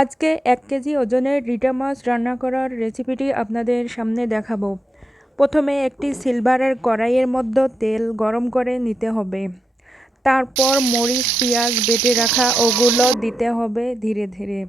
আজকে এক কেজি ওজনের রিটা মাছ রান্না করার রেসিপিটি আপনাদের সামনে দেখাবো। প্রথমে একটি সিলভারের কড়াইয়ের মধ্যে তেল গরম করে নিতে হবে। তারপর মরিচ, পেঁয়াজ বেটে রাখা ওগুলো দিতে হবে ধীরে ধীরে।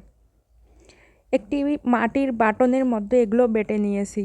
একটি মাটির বাটনের মধ্যে এগুলো বেটে নিয়েছি।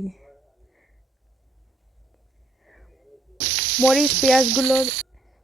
মরিচ, পেঁয়াজগুলো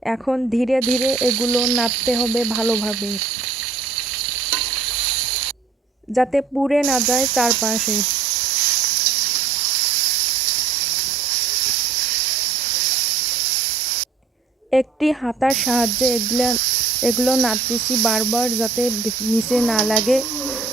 এখন ধীরে ধীরে এগুলো নাড়তে হবে ভালোভাবে। যাতে পুড়ে না যায় চারপাশে একটি হাতার সাহায্যে এগুলো এগুলো নাড়তেছি বারবার যাতে নিচে না লাগে,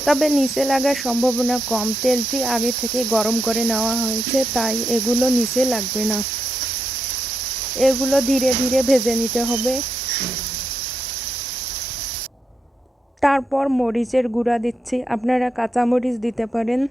তবে নিচে লাগার সম্ভাবনা কম। তেলটি আগে থেকে গরম করে নেওয়া হয়েছে, তাই এগুলো নিচে লাগবে না। এগুলো ধীরে ধীরে ভেজে নিতে হবে। তারপর মরিচের গুঁড়া দিচ্ছি। আপনারা কাঁচা মরিচ দিতে পারেন।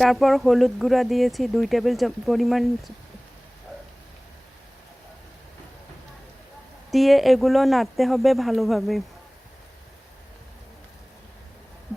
তারপর হলুদ গুঁড়া দিয়েছি, দুই টেবিল পরিমাণ দিয়ে এগুলো নাড়তে হবে ভালোভাবে।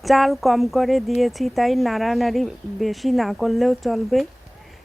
জাল কম করে দিয়েছি, তাই নাড়ানাড়ি বেশি না করলেও চলবে।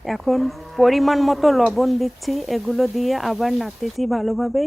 এখন পরিমাণ মতো লবণ দিচ্ছি, এগুলো দিয়ে আবার নাড়তেছি ভালোভাবে।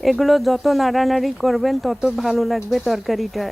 এগুলো যত নাড়ানাড়ি করবেন, তত ভালো লাগবে তরকারিটা।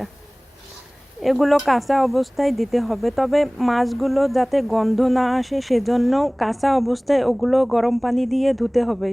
এগুলো কাঁচা অবস্থায় দিতে হবে, তবে মাছগুলো যাতে গন্ধ না আসে সেজন্য কাঁচা অবস্থায় ওগুলো গরম পানি দিয়ে ধুতে হবে।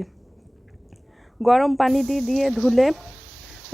গরম পানি দিয়ে দিয়ে ধুলে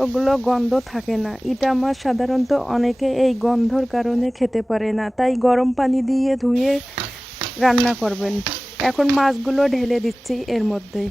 ওগুলো গন্ধ থাকে না। ইটা মাছ সাধারণত অনেকে এই গন্ধর কারণে খেতে পারে না। তাই গরম পানি দিয়ে ধুয়ে রান্না করবেন। এখন মাছগুলো ঢেলে দিচ্ছি এর মধ্যে।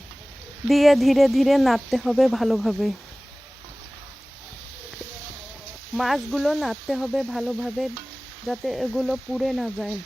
দিয়ে ধীরে ধীরে নাড়তে হবে ভালোভাবে। মাছগুলো নাড়তে হবে ভালোভাবে যাতে এগুলো পুড়ে না যায়।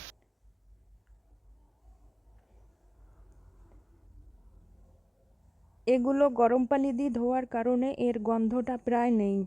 এগুলো গরম পানি দিয়ে ধোয়ার কারণে এর গন্ধটা প্রায় নেই।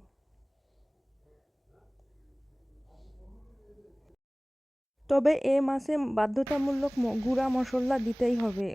তবে এ মাসে বাধ্যতামূলক গুঁড়া মশলা দিতেই হবে।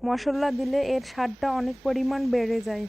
মশলা দিলে এর স্বাদটা অনেক পরিমাণ বেড়ে যায়।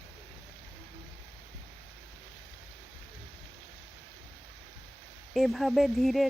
এভাবে ধীরে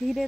ধীরে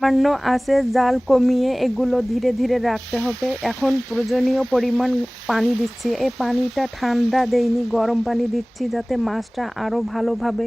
সামান্য আছে জাল কমিয়ে এগুলো ধীরে ধীরে রাখতে হবে। এখন প্রয়োজনীয় পরিমাণ পানি দিচ্ছি। এই পানিটা ঠান্ডা দেয়নি গরম পানি দিচ্ছি যাতে মাছটা আরও ভালোভাবে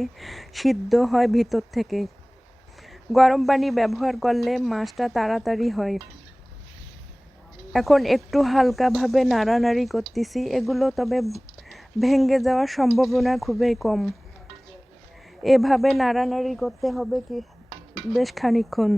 সিদ্ধ হয় ভিতর থেকে। গরম পানি ব্যবহার করলে মাছটা তাড়াতাড়ি হয়। এখন একটু হালকাভাবে নাড়ানাড়ি করতেছি। এগুলো তবে ভেঙে যাওয়ার সম্ভাবনা খুবই কম। এভাবে নাড়ানাড়ি করতে হবে কি? বেশ খানিক্ষণ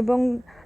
এবং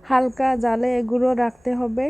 হালকা জালে এগুলো রাখতে হবে।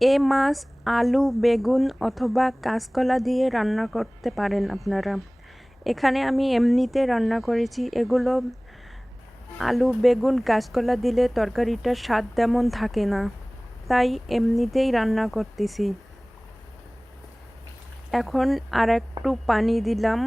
এ মাছ, আলু, বেগুন অথবা কাঁচকলা দিয়ে রান্না করতে পারেন আপনারা। এখানে আমি এমনিতে রান্না করেছি, এগুলো আলু, বেগুন, কাঁচকলা দিলে তরকারিটার স্বাদ তেমন থাকে না, তাই এমনিতেই রান্না করতেছি। এখন আর একটু পানি দিলাম।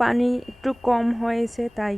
পানি একটু কম হয়েছে, তাই।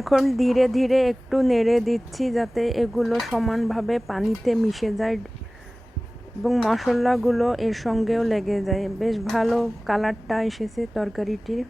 এখন ধীরে ধীরে একটু নেড়ে দিচ্ছি যাতে এগুলো সমানভাবে পানিতে মিশে যায়। এবং মশলাগুলো এর সঙ্গেও লেগে যায়। বেশ ভালো কালারটা এসেছে তরকারিটির।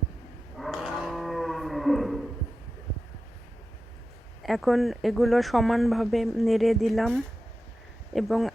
এখন এগুলো সমানভাবে নেড়ে দিলাম এবং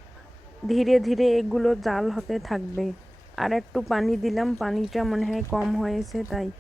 ধীরে ধীরে এগুলো জাল হতে থাকবে। আর একটু পানি দিলাম, পানিটা মনে হয় কম হয়েছে, তাই।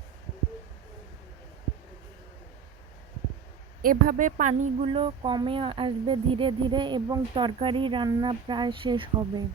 এভাবে পানিগুলো কমে আসবে ধীরে ধীরে এবং তরকারি রান্না প্রায় শেষ হবে।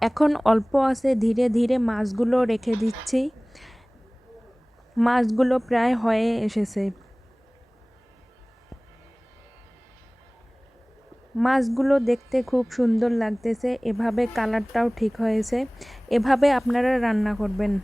এখন অল্প আছে, ধীরে ধীরে মাছগুলো রেখে দিচ্ছি। মাছগুলো প্রায় হয়ে এসেছে। মাছগুলো দেখতে খুব সুন্দর লাগতেছে, এভাবে কালারটাও ঠিক হয়েছে। এভাবে আপনারা রান্না করবেন।